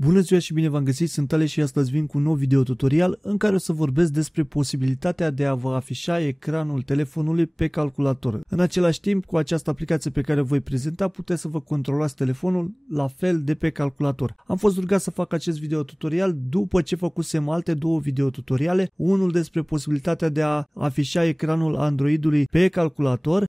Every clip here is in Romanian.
Bună ziua și bine v-am găsit, sunt Ale și astăzi vin cu un nou video tutorial în care o să vorbesc despre posibilitatea de a vă afișa ecranul telefonului pe calculator. În același timp, cu această aplicație pe care o voi prezenta, puteți să vă controlați telefonul la fel de pe calculator. Am fost rugat să fac acest video tutorial după ce făcusem alte două video tutoriale, unul despre posibilitatea de a afișa ecranul Androidului pe calculator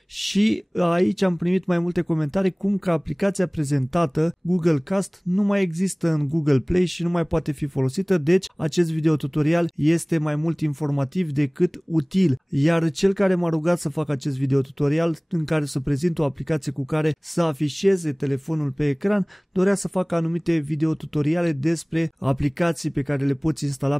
și aici am primit mai multe comentarii cum că aplicația prezentată Google Cast nu mai există în Google Google Play și nu mai poate fi folosită, deci acest video tutorial este mai mult informativ decât util. Iar cel care m-a rugat să fac acest video tutorial în care să prezint o aplicație cu care să afișeze telefonul pe ecran, dorea să facă anumite video tutoriale despre aplicații pe care le poți instala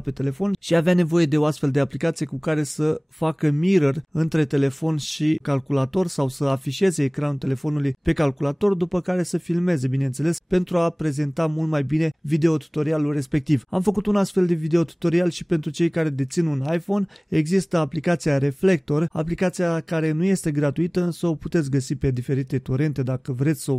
pe telefon și avea nevoie de o astfel de aplicație cu care să facă mirror între telefon și calculator sau să afișeze ecranul telefonului pe calculator, după care să filmeze, bineînțeles, pentru a prezenta mult mai bine video tutorialul respectiv. Am făcut un astfel de video tutorial și pentru cei care dețin un iPhone. Există aplicația Reflector, aplicația care nu este gratuită, însă o puteți găsi pe diferite torente dacă vreți să o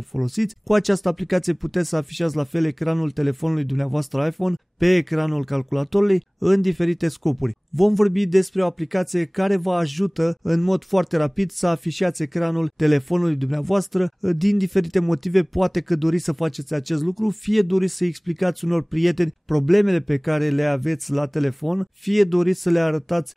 folosiți. Cu această aplicație puteți să afișați la fel ecranul telefonului dumneavoastră iPhone pe ecranul calculatorului în diferite scopuri. Vom vorbi despre o aplicație care vă ajută în mod foarte rapid să afișați ecranul telefonului dumneavoastră din diferite motive, poate că doriți să faceți acest lucru, fie doriți să explicați unor prieteni problemele pe care le aveți la telefon, fie doriți să le arătați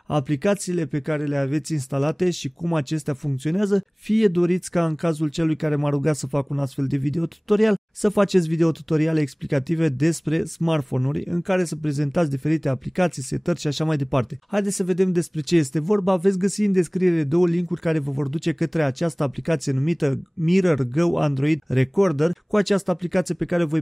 aplicațiile pe care le aveți instalate și cum acestea funcționează, fie doriți ca în cazul celui care m-a rugat să fac un astfel de video tutorial, să faceți video tutoriale explicative despre smartphone-uri în care să prezentați diferite aplicații, setări și așa mai departe. Haideți să vedem despre ce este vorba. Veți găsi în descriere două linkuri care vă vor duce către această aplicație numită Mirror Go Android Recorder. Cu această aplicație pe care voi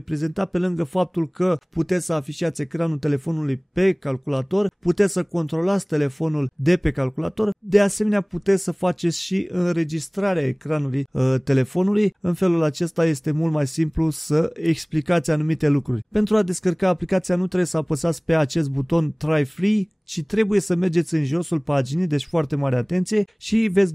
prezenta pe lângă faptul că puteți să afișați ecranul telefonului pe calculator, puteți să controlați telefonul de pe calculator, de asemenea puteți să faceți și înregistrarea ecranului uh, telefonului. În felul acesta este mult mai simplu să explicați anumite lucruri. Pentru a descărca aplicația nu nu trebuie să apăsați pe acest buton Try Free, ci trebuie să mergeți în josul paginii, deci foarte mare atenție, și veți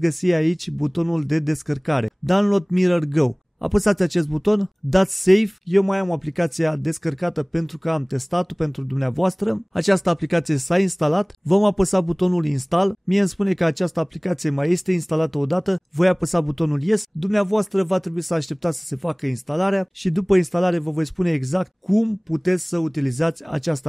găsi aici butonul de descărcare. Download Mirror Go. Apăsați acest buton, dați save, eu mai am aplicația descărcată pentru că am testat-o pentru dumneavoastră. Această aplicație s-a instalat, vom apăsa butonul install, mie îmi spune că această aplicație mai este instalată odată, voi apăsa butonul yes, dumneavoastră va trebui să așteptați să se facă instalarea și după instalare vă voi spune exact cum puteți să utilizați această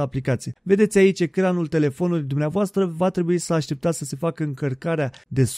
aplicație. Vedeți aici ecranul telefonului dumneavoastră, va trebui să așteptați să se facă încărcarea de 100%,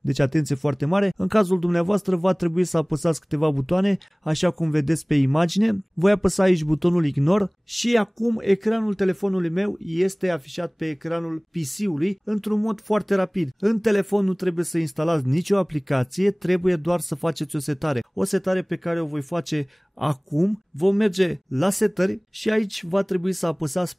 deci atenție foarte mare, în cazul dumneavoastră va trebui să apăsați apăsați câteva butoane, așa cum vedeți pe imagine. Voi apăsa aici butonul Ignore și acum ecranul telefonului meu este afișat pe ecranul PC-ului într-un mod foarte rapid. În telefon nu trebuie să instalați nicio aplicație, trebuie doar să faceți o setare. O setare pe care o voi face acum. Vom merge la setări și aici va trebui să apăsați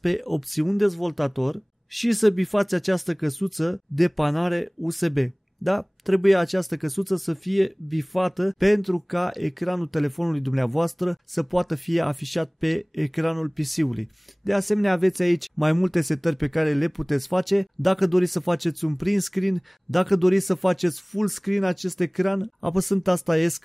pe opțiuni dezvoltator și să bifați această căsuță de panare USB. Da? Trebuie această căsuță să fie bifată pentru ca ecranul telefonului dumneavoastră să poată fi afișat pe ecranul PC-ului. De asemenea, aveți aici mai multe setări pe care le puteți face. Dacă doriți să faceți un print screen, dacă doriți să faceți full screen acest ecran, apăsând tasta ESC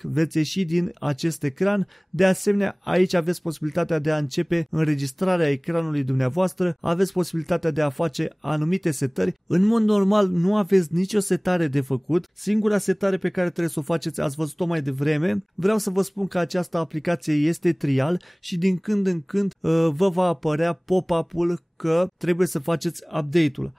veți ieși din acest ecran. De asemenea, aici aveți posibilitatea de a începe înregistrarea ecranului dumneavoastră, aveți posibilitatea de a face anumite setări. În mod normal nu aveți nicio setare de făcut, Singura setare pe care trebuie să o faceți, ați văzut-o mai devreme, vreau să vă spun că această aplicație este trial și din când în când uh, vă va apărea pop-up-ul că trebuie să faceți update-ul.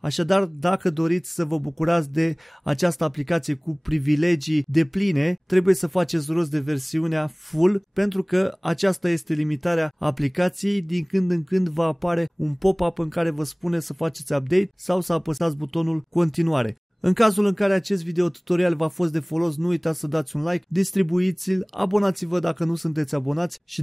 Așadar, dacă doriți să vă bucurați de această aplicație cu privilegii de pline, trebuie să faceți rost de versiunea full, pentru că aceasta este limitarea aplicației. Din când în când va apare un pop-up în care vă spune să faceți update sau să apăsați butonul continuare. În cazul în care acest video tutorial v-a fost de folos, nu uitați să dați un like, distribuiți-l, abonați-vă dacă nu sunteți abonați și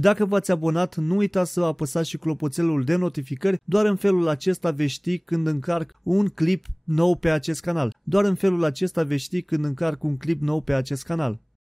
dacă v-ați abonat, nu uitați să apăsați și clopoțelul de notificări, doar în felul acesta veți ști când încarc un clip nou pe acest canal. Doar în felul acesta veți ști când încarc un clip nou pe acest canal.